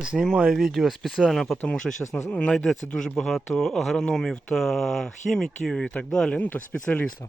Знімаю відео спеціально, тому що зараз знайдеться дуже багато агрономів та хіміків і так далі, ну та спеціалістів.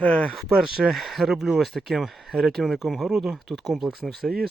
Е, Вперше роблю ось таким рятівником городу. Тут комплексно все є.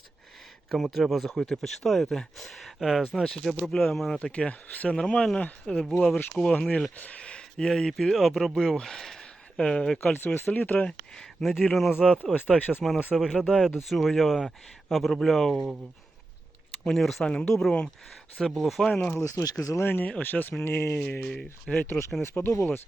Кому треба, заходьте, почитаєте. Е, Значить, обробляю у мене таке все нормально. Е, Була вершкова гниль, я її обробив кальцієвою селітрою неділю назад. Ось так зараз в мене все виглядає. До цього я обробляв універсальним добривом. Все було файно, листочки зелені. А зараз мені геть трошки не сподобалось.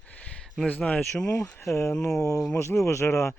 Не знаю чому. Е, ну, можливо, жара.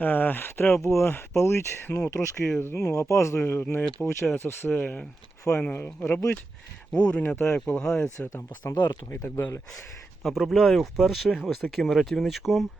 Е, треба було палити, ну, трошки ну, опаздую, не виходить все файно робити. Вовремя, так як полагається, там, по стандарту і так далі. Обробляю вперше ось таким рятівничком.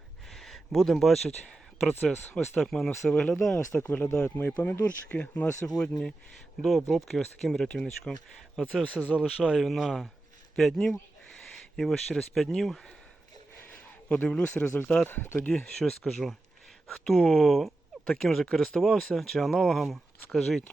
Будемо бачити процес. Ось так в мене все виглядає. Ось так виглядають мої помідорчики на сьогодні до обробки ось таким рятівничком. Оце все залишаю на 5 днів. І ось через 5 днів подивлюсь результат, тоді щось скажу. Хто таким же користувався чи аналогом, скажіть,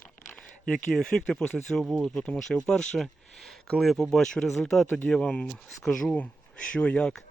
які ефекти після цього будуть, тому що я вперше, коли я побачу результат, тоді я вам скажу, що як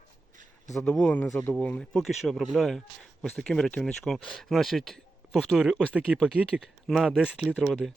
задоволений, незадоволений. Поки що обробляю ось таким рятівничком. Значить, повторюю, ось такий пакетик на 10 літрів води.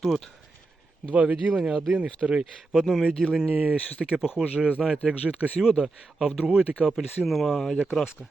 Тут два відділення, один і вторий. В одному відділенні щось таке похоже, знаєте, як жидкость йода, а в другої така апельсинова як краска.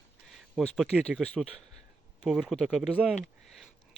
Ось пакетик ось тут поверху так обрізаємо.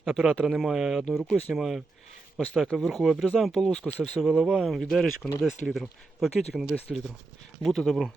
Оператора немає, одною рукою знімаю. Ось так вверху обрізаємо полоску, це все виливаємо, відеречко на 10 літрів. Пакетик на 10 літрів. Будьте добро.